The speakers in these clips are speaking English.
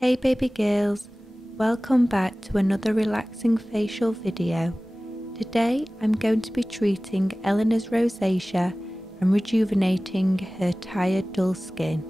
Hey baby girls, welcome back to another relaxing facial video. Today I'm going to be treating Eleanor's rosacea and rejuvenating her tired dull skin.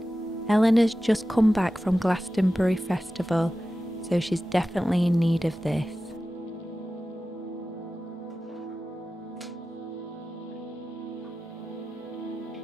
Eleanor's just come back from Glastonbury Festival, so she's definitely in need of this.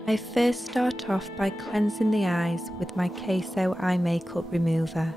I first start off by cleansing the eyes with my Kaeso eye makeup remover.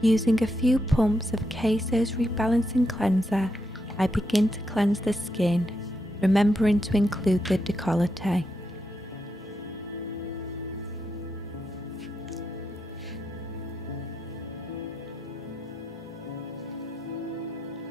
Using a few pumps of Kaeso's rebalancing cleanser, I begin to cleanse the skin, remembering to include the decollete.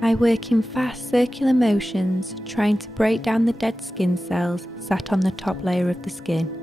I work in fast circular motions, trying to break down the dead skin cells sat on the top layer of the skin.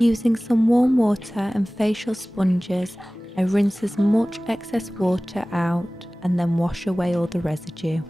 Using some warm water and facial sponges, I rinse as much excess water out and then wash away all the residue.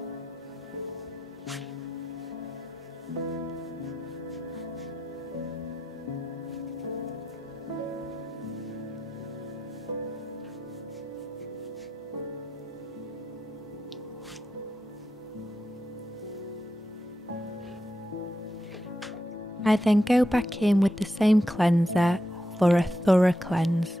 Then go back in with the same cleanser for a thorough cleanse.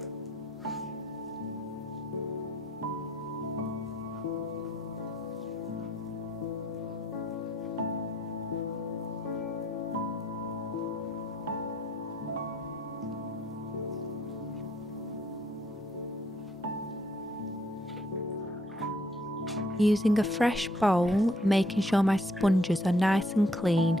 Using a fresh bowl, making sure my sponges are nice and clean,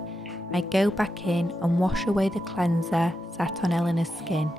I go back in and wash away the cleanser sat on Eleanor's skin.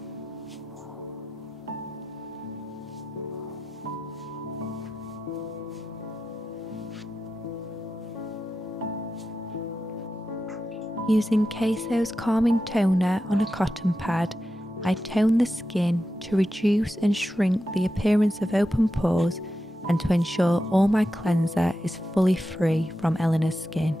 Using Kaeso's calming toner on a cotton pad, I tone the skin to reduce and shrink the appearance of open pores and to ensure all my cleanser is fully free from Eleanor's skin.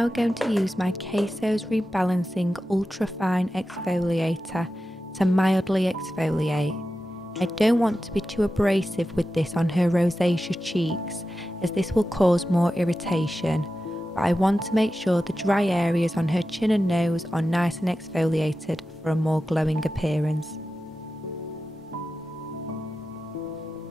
Now going to use my Kaesos Rebalancing Ultra Fine Exfoliator to mildly exfoliate. I don't want to be too abrasive with this on her rosacea cheeks as this will cause more irritation, but I want to make sure the dry areas on her chin and nose are nice and exfoliated for a more glowing appearance.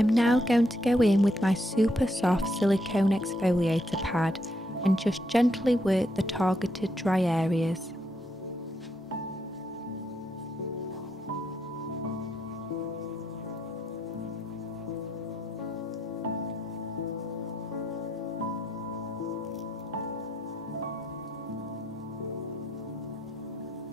I'm now going to go in with my super soft silicone exfoliator pad and just gently work the targeted dry areas.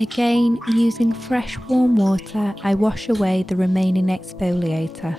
Again, using fresh warm water, I wash away the remaining exfoliator.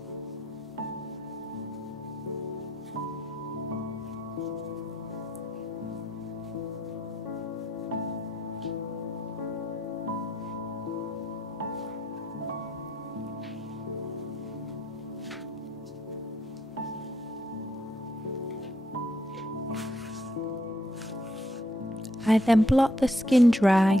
I then blot the skin dry,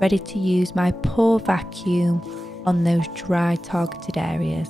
ready to use my pore vacuum on those dry targeted areas.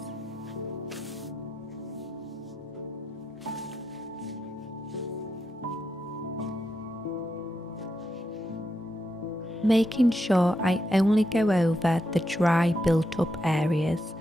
Making sure I only go over the dry built up areas.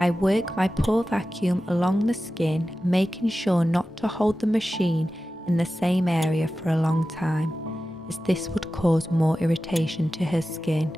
I work my pore vacuum along the skin, making sure not to hold the machine in the same area for a long time as this would cause more irritation to her skin.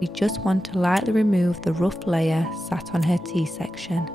We just want to lightly remove the rough layer sat on her T-section.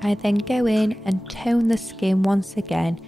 I then go in and tone the skin once again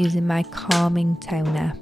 using my calming toner.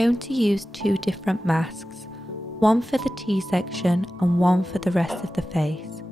Going to use two different masks, one for the T-section and one for the rest of the face.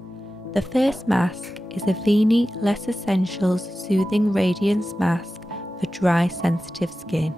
The first mask is a Avène Les Essentiels Soothing Radiance Mask for dry sensitive skin.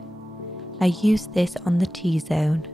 I use this on the T-zone.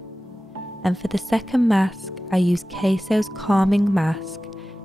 And for the second mask, I use Kaeso's Calming Mask,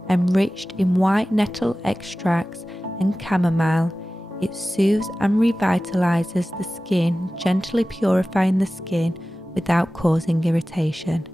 enriched in white nettle extracts and chamomile it soothes and revitalizes the skin, gently purifying the skin without causing irritation.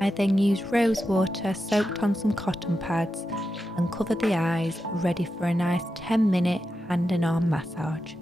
I then use rose water soaked on some cotton pads and cover the eyes, ready for a nice 10 minute hand and arm massage.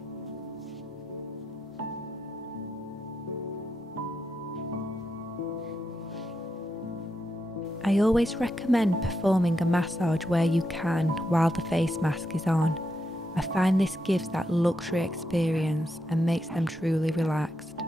I always recommend performing a massage where you can while the face mask is on. I find this gives that luxury experience and makes them truly relaxed.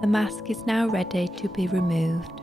The mask is now ready to be removed.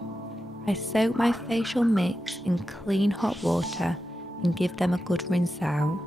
I soak my facial mix in clean hot water and give them a good rinse out.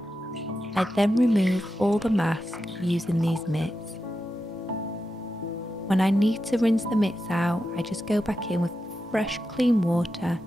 I then remove all the mask using these mitts. When I need to rinse the mitts out, I just go back in with fresh clean water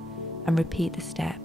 and repeat the steps.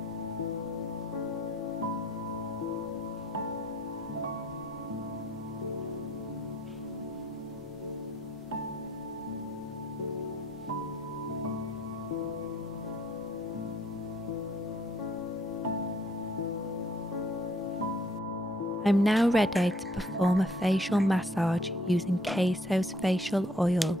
I'm now ready to perform a facial massage using Kaeso's facial oil.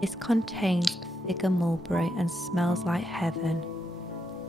This contains figure mulberry and smells like heaven.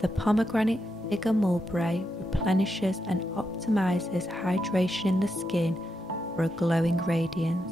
The pomegranate figure mulberry replenishes and optimizes hydration in the skin for a glowing radiance.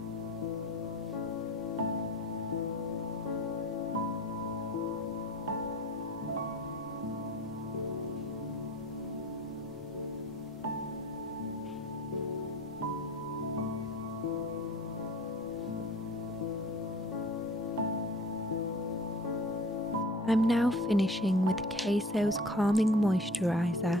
I'm now finishing with Kaeso's Calming Moisturiser.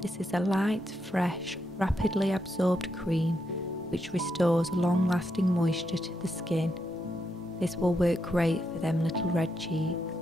This is a light, fresh, rapidly absorbed cream which restores long lasting moisture to the skin. This will work great for them little red cheeks.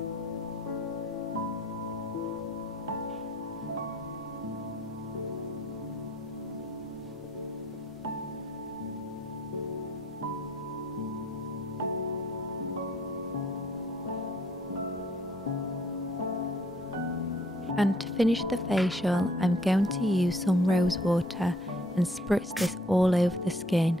And to finish the facial, I'm going to use some rose water and spritz this all over the skin.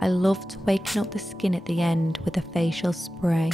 I loved waking up the skin at the end with a facial spray.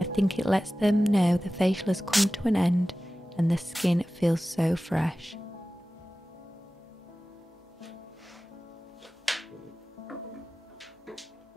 I think it lets them know the facial has come to an end and the skin feels so fresh.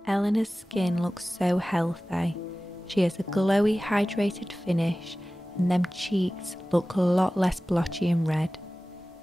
Eleanor's skin looks so healthy. She has a glowy hydrated finish and them cheeks look a lot less blotchy and red.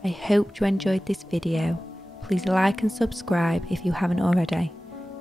I hope you enjoyed this video. Please like and subscribe if you haven't already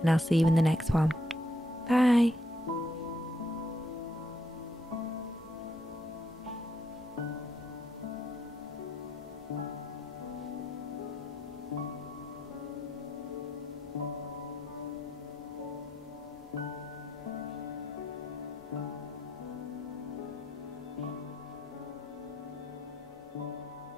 and I'll see you in the next one. Bye!